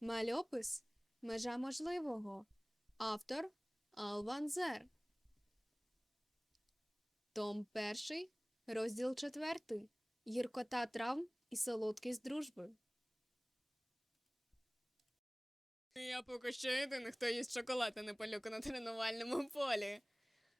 Мальопис Межа можливого. Автор Алван Зер. Том 1, розділ 4. Гіркота травм і солодкість дружби. Я поки що єдиний, хто їсть шоколад, а не палюку на тренувальному полі.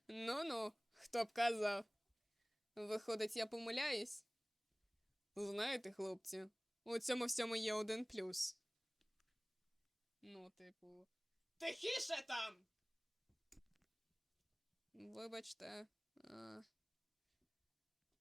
Ну-ну, хто б казав. Виходить, я помиляюсь? Знаєте, хлопці, у цьому всьому є один плюс. Ну, типу. Тихіше там! Вибачте. А...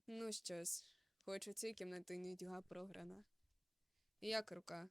Ну щось, хоч у цій кімнаті нудьга програна. Як рука?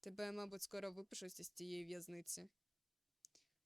Тебе, мабуть, скоро випишуть із тієї в'язниці.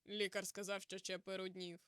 Лікар сказав, що ще пару днів.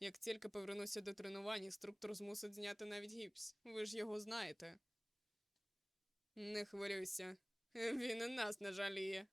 Як тільки повернуся до тренувань, інструктор змусить зняти навіть гіпс. Ви ж його знаєте. Не хвилюйся. Він і нас не жаліє.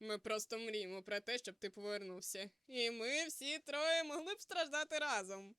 Ми просто мріємо про те, щоб ти повернувся. І ми всі троє могли б страждати разом.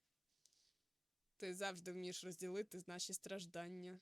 Ти завжди вмієш розділити наші страждання.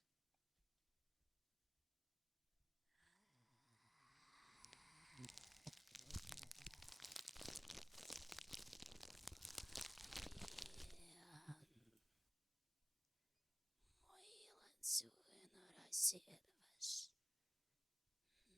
Мої ланцюги не розірвеш,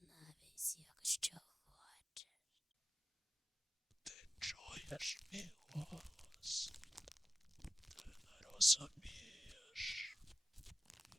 навіть якщо хочеш. Ти чуєш мій? Ти не розумієш.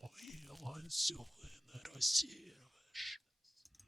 Мої ланцюги не розірвеш,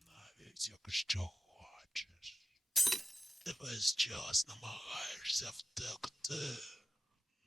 навіть якщо хочеш. Ти весь час намагаєшся втекти,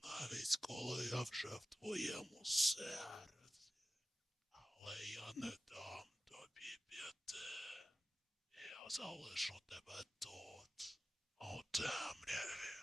навіть коли я вже в твоєму серці. Але я не дам тобі піти. Я залишу тебе тут, темряві,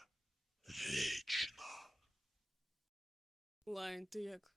вічно. Лайн, ти як?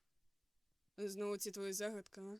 Знову ці твої загадки, а?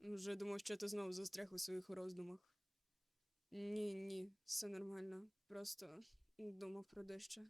Вже думав, що ти знову застряг у своїх роздумах. Ні, ні, все нормально. Просто думав про дещо.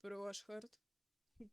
Про Ашхард?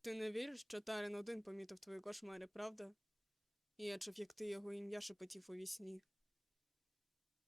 Ти не віриш, що Тарин один помітив твої кошмари, правда? І я чув, як ти його ім'я шепотів у вісні.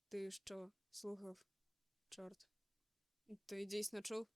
Ти що, слухав? Чорт. Ти дійсно чув?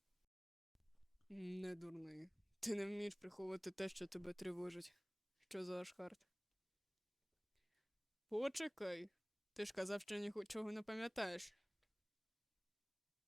Не дурний. Ти не вмієш приховувати те, що тебе тривожить. Що за Ашхард? Почекай. Ти ж казав, що нічого не пам'ятаєш.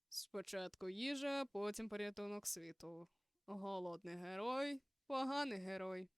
Спочатку їжа, потім порятунок світу. Голодний герой, поганий герой.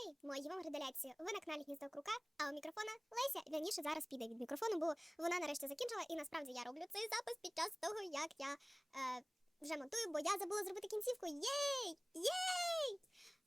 Хей, мої вам градаляції. Ви на каналі Гніздо Крука, а у мікрофона Леся. Вірніше зараз піде від мікрофону, бо вона нарешті закінчила, і насправді я роблю цей запис під час того, як я е, вже монтую, бо я забула зробити кінцівку. Єй! Єй!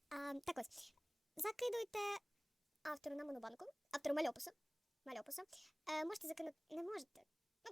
А, так ось, закидуйте автору на монобанку, автору мальопису. Мальопису. Е, можете закинути. Не можете. Ну,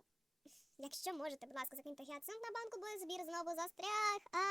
якщо можете, будь ласка, закиньте гіацинт на банку, бо збір знову застряг. А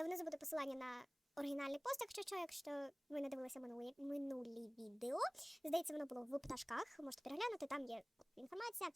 е, внизу буде посилання на оригінальний пост, якщо що, якщо ви не дивилися минулі, минулі відео. Здається, воно було в пташках. Можете переглянути, там є інформація.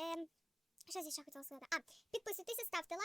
Е, що я ще хотіла сказати? А, підписуйтеся, ставте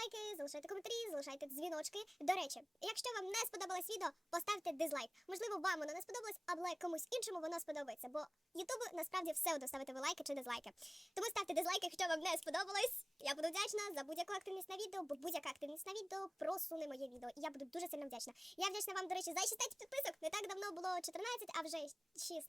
лайки, залишайте коментарі, залишайте дзвіночки. До речі, якщо вам не сподобалось відео, поставте дизлайк. Можливо, вам воно не сподобалось, але комусь іншому воно сподобається. Бо Ютубу насправді все одно ставити ви лайки чи дизлайки. Тому ставте дизлайки, якщо вам не сподобалось. Я буду вдячна за будь-яку активність на відео, бо будь-яка активність на відео просуне моє відео. І я буду дуже сильно вдячна. Я вдячна вам, до речі, за 16 підписок. Не так давно було 14, а вже 16.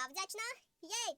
Я вдячна. Єй!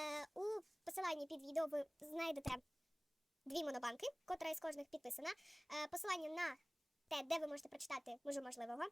Е, у посиланні під відео ви знайдете дві монобанки, котра із кожних підписана. Е, посилання на те, де ви можете прочитати можу можливого.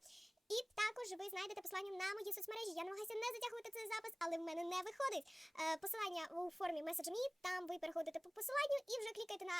І також ви знайдете посилання на мої соцмережі. Я намагаюся не затягувати цей запис, але в мене не виходить. Е, посилання у формі MessageMe, там ви переходите по посиланню і вже клікаєте на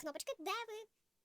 кнопочки, де ви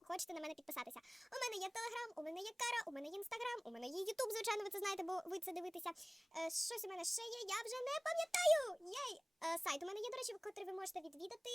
хочете на мене підписатися. У мене є Телеграм, у мене є Кара, у мене є Інстаграм, у мене є Ютуб, звичайно, ви це знаєте, бо ви це дивитеся. Е, щось у мене ще є, я вже не пам'ятаю. Єй! Е, сайт у мене є, до речі, котрий ви можете відвідати.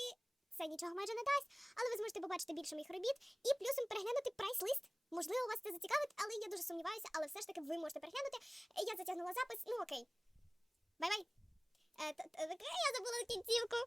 Це нічого майже не дасть, але ви зможете побачити більше моїх робіт і плюсом переглянути прайс-лист. Можливо, вас це зацікавить, але я дуже сумніваюся, але все ж таки ви можете переглянути. Е, Я затягнула запис. Ну окей. Бай-бай. Е, таке Я забула кінцівку.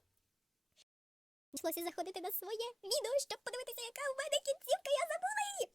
Прийшлося заходити на своє відео, щоб подивитися, яка у мене кінцівка, я забула її.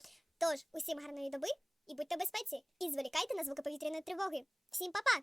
Тож, усім гарної доби і будьте в безпеці, і зволікайте на звуки повітряної тривоги. Всім па-па!